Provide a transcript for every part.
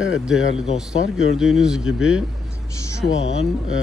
Evet değerli dostlar gördüğünüz gibi şu an e,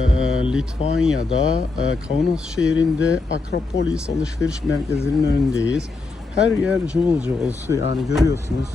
Litvanya'da e, Kaunas şehrinde Akropolis alışveriş merkezinin önündeyiz. Her yer cıvıl cıvıl yani görüyorsunuz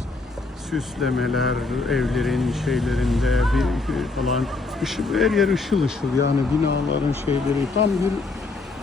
süslemeler evlerin şeylerinde bir falan ışıl, her yer ışıl ışıl yani binaların şeyleri tam bir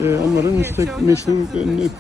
e, onların müstakmeşin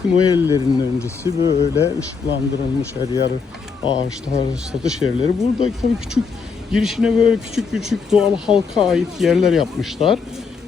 Noel'lerin öncesi böyle ışıklandırılmış her yer ağaçlar, satış yerleri. Burada tabii küçük girişine böyle küçük küçük doğal halka ait yerler yapmışlar.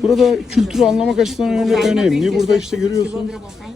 Burada kültürü anlamak açısından önemli. Burada işte görüyorsun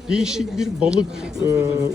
değişik bir balık e,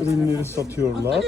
ürünleri satıyorlar.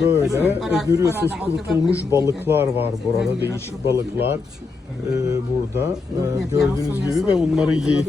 Böyle e, görüyorsunuz kurutulmuş balıklar var burada değişik balıklar e, burada e, gördüğünüz gibi ve bunları ye,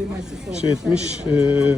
şey etmiş e,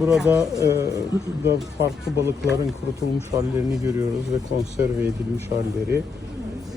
burada e, da farklı balıkların kurutulmuş hallerini görüyoruz ve konserve edilmiş halleri.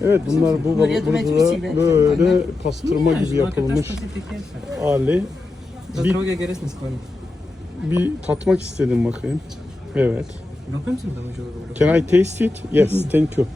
Evet bunlar bu balık burada böyle pastırma gibi yapılmış hali. Bir, bir tatmak istedim bakayım. Evet. Can I taste it? Yes, thank you.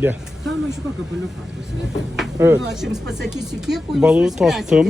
Gel. Mažiuką gabaliuką. pasiimti. Evet. Kiek jūs Balığı tattım.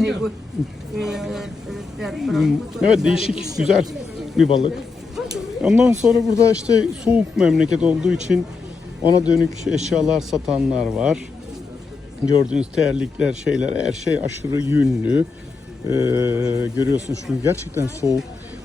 Evet değişik, güzel bir balık. Ondan sonra burada işte soğuk memleket olduğu için ona dönük eşyalar satanlar var. Gördüğünüz terlikler, şeyler, her şey aşırı yünlü. Ee, görüyorsunuz çünkü gerçekten soğuk.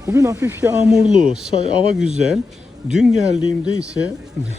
Bugün hafif yağmurlu, hava güzel. Dün geldiğimde ise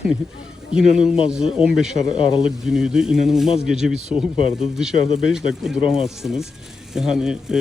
inanılmaz 15 Ar- Aralık günüydü. İnanılmaz gece bir soğuk vardı. Dışarıda 5 dakika duramazsınız. Yani e,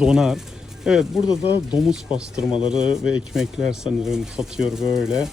donar. Evet burada da domuz pastırmaları ve ekmekler sanırım satıyor böyle.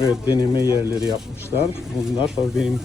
Evet deneme yerleri yapmışlar. Bunlar tabii benim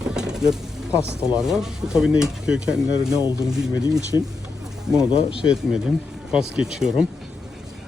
ya pastalar var. Tabii ne kökenleri ne olduğunu bilmediğim için bunu da şey etmedim. Pas geçiyorum.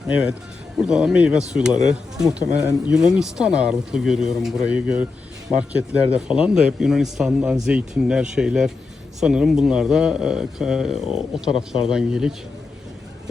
Evet. Burada da meyve suları muhtemelen Yunanistan ağırlıklı görüyorum burayı. Marketlerde falan da hep Yunanistan'dan zeytinler şeyler sanırım bunlar da e, o, taraflardan gelik.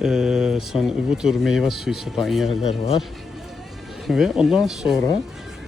E, bu tür meyve suyu satan yerler var. Ve ondan sonra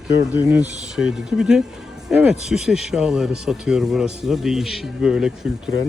gördüğünüz şeydi de bir de evet süs eşyaları satıyor burası da değişik böyle kültürel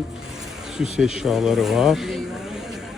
süs eşyaları var.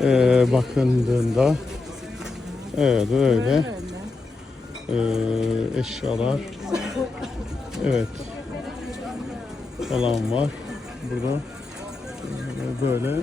E, bakındığında Evet öyle. Ee, eşyalar. Evet. Falan var. Burada ee, böyle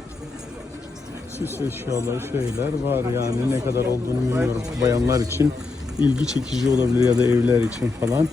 süs eşyalar şeyler var yani ne kadar olduğunu bilmiyorum. Bayanlar için ilgi çekici olabilir ya da evler için falan.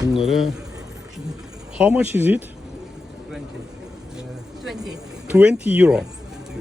Şunları How much is it? 20 euro.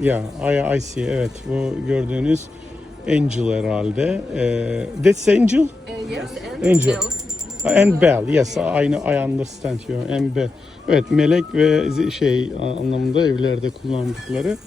Yeah, I, I see. Evet, bu gördüğünüz Angel herhalde. Ee, that's Angel? Uh, yes, and Angel. bells. And Bell. Yes, I, know, I understand you. And Bell. Evet, melek ve şey anlamında evlerde kullandıkları.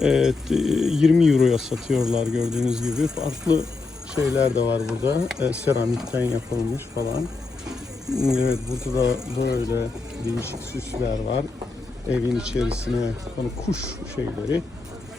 Evet, 20 euroya satıyorlar gördüğünüz gibi. Farklı şeyler de var burada. Ee, seramikten yapılmış falan. Evet, burada da böyle değişik süsler var. Evin içerisine konu kuş şeyleri.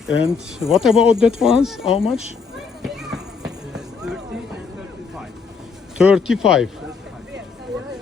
And what about that ones? How much? 35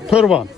per one.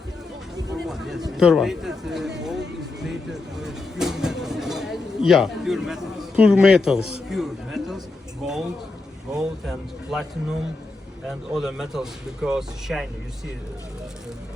Per one. Plated, uh, gold is plated with pure metals. Yeah, Pure metals. pure metals. Pure metals. Gold, gold and platinum and other metals because shiny. You see, uh,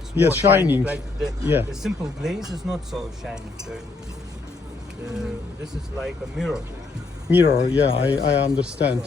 it's Yes, shiny, shining. Like the, Yeah. the simple glaze is not so shiny. Uh, this is like a mirror. Mirror, yeah, I, I understand.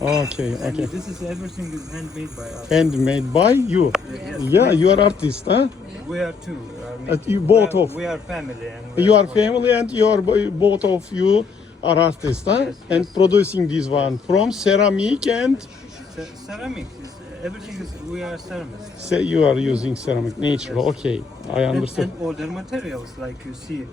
Okay, And okay. this is everything is handmade by us. Handmade by you. Yeah, you are artist, huh? We are two. I mean, Uh, you we both are- of- We are family. And we You are one. family and you are bo- both of you are artists, huh? Yes, And producing this one from ceramic and Ce- ceramic. Is, everything is. We are ceramists. say you are using ceramic, natural. Okay, I And, understand. and other materials like you see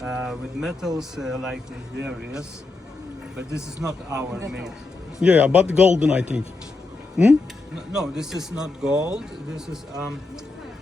uh, with metals uh, like the various, but this is not our made. Yeah, but golden, I think. No, no, this is not gold. This is um,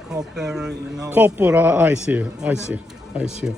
copper. You know. Copper, I I see, I see, I see.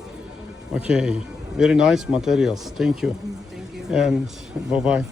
Okay, very nice materials. Thank you. And bye bye.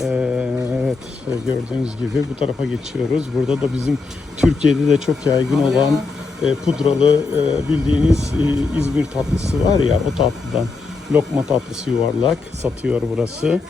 Evet, gördüğünüz gibi bu tarafa geçiyoruz. Burada da bizim Türkiye'de de çok yaygın olan e, pudralı e, bildiğiniz e, İzmir tatlısı var ya o tatlıdan lokma tatlısı yuvarlak satıyor burası.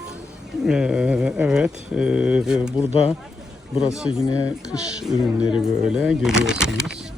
E, evet e, burada burası yine kış ürünleri böyle görüyorsunuz.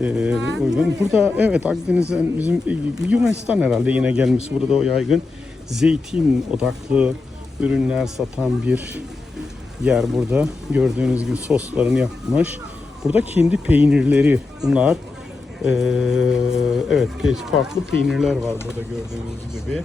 E, uygun. Burada evet Akdeniz'den bizim e, Yunanistan herhalde yine gelmiş burada o yaygın zeytin odaklı ürünler satan bir yer burada. Gördüğünüz gibi soslarını yapmış. Burada kendi peynirleri bunlar. Ee, evet farklı peynirler var burada gördüğünüz gibi.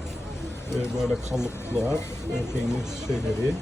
Ee, böyle kalıplar, e, peynir şeyleri,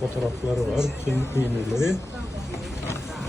fotoğrafları var. Kendi peynirleri.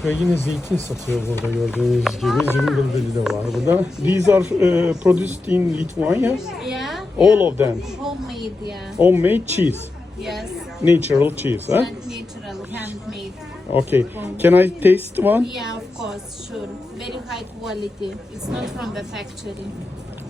Ve yine zeytin satıyor burada gördüğünüz gibi. Zümbüldeli de var burada. These are uh, produced in Lithuania. Yeah. All of them. Homemade, yeah. Homemade cheese. Yes. Natural cheese, huh? And natural, handmade. Okay. Can I taste one? Yeah, of course, sure. Very high quality. It's not from the factory.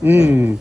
Hmm.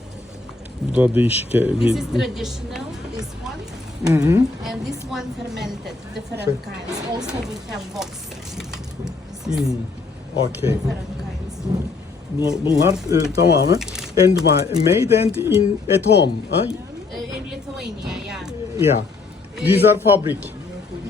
Bu da değişik bir... This is traditional, this one. Hı hı. And this one fermented, different kinds. Also we have box. This is Hmm. Okay. different kinds. Bu- Bunlar e, tamamen and my, made and in at home. huh? Uh, in Lithuania, yeah. Yeah. These are fabric.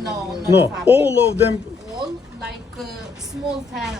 No, not No. fabric. All of them. All like uh, small farm.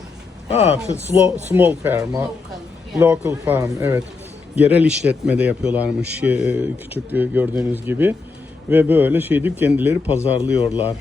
Ah, slow, small farm. ha. Local. Yeah. Local farm. Evet. Yerel işletmede yapıyorlarmış e, küçük e, gördüğünüz gibi. Ve böyle şey deyip kendileri pazarlıyorlar.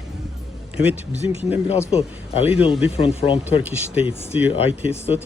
Evet bizimkinden biraz da a little different from Turkish tastes. I tasted.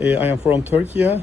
Uh, I am from Turkey, uh,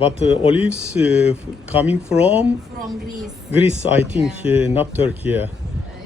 but uh, olives uh, coming from From Greece. Greece, I think, uh, not Turkey. Uh,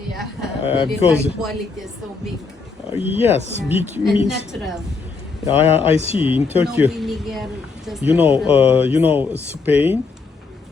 Yeah, Uh, because- high quality, so big yes, big and means natural. I, I see in No Turkey. vinegar, just You know, uh, you know, Spain,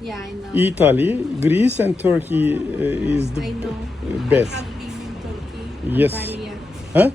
yeah, I know. Italy, Greece, and Turkey uh, is I the know. best. I have been in Turkey. Yes. Antalya. Huh?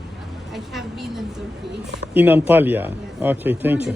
I have been in Turkey. In Antalya. Okay, thank you.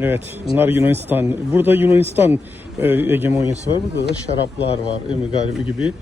Evet, bunlar Yunanistan. Burada Yunanistan e, hegemonyası var. Burada da şaraplar var, e, galiba gibi.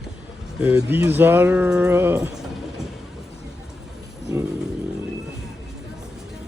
E, these are uh,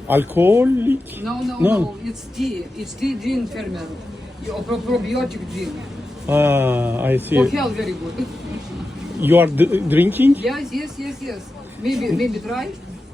Alkolik? No, no, no, no. It's tea. It's tea gin ferment. Probiotic gin. Ah, I see. For health, very good. You are drinking? Yes, yes, yes, yes. Maybe, maybe try.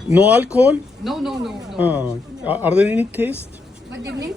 No alcohol? No, no, no. no. Ah, are there any taste? What do you mean?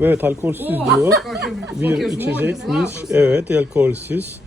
Evet alkolsüz oh, diyor. Bir içecekmiş. Evet alkolsüz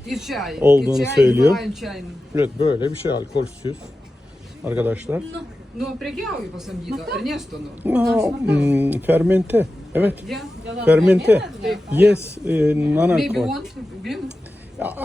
olduğunu söylüyor. Evet böyle bir şey alkolsüz arkadaşlar. Nu, prekiauji pasamdyta, ar ne stonu? No, mm, fermente. Evet. Yeah, fermente. Yeah. Yes, e, uh, nana Maybe one grim?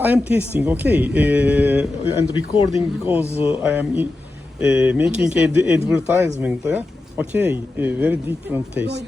I am tasting, okay, uh, and recording because uh, I am uh, making ad advertisement. Yeah? Okay, uh, very different taste.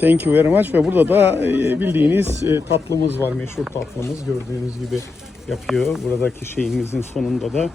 Thank you very much. Ve burada da uh, bildiğiniz uh, tatlımız var, meşhur tatlımız gördüğünüz gibi yapıyor. Buradaki şeyimizin sonunda da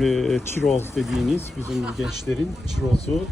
e, çiroz dediğiniz bizim gençlerin çirozu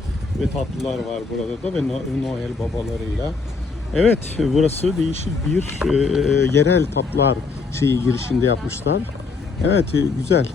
ve tatlılar var burada da ve No- Noel babalarıyla. Evet, burası değişik bir e, yerel tatlar şeyi girişinde yapmışlar. Evet, e, güzel.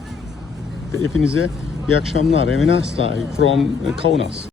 Hepinize iyi akşamlar. Have a nice day from Kaunas.